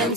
I'm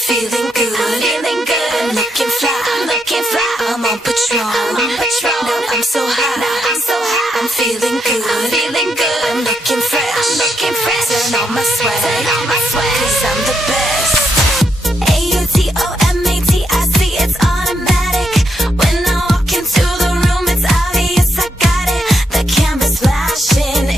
feeling good. I'm feeling good. Looking fly. Looking fly. I'm on patrol. I'm on patrol. Now I'm so high. I'm so high. I'm feeling good. I'm feeling good. I'm looking fresh. I'm looking fresh. Turn on my swag. Turn on my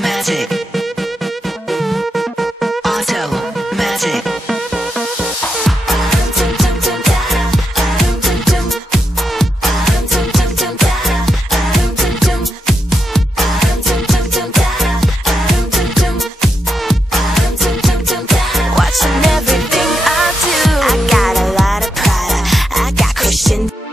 magic.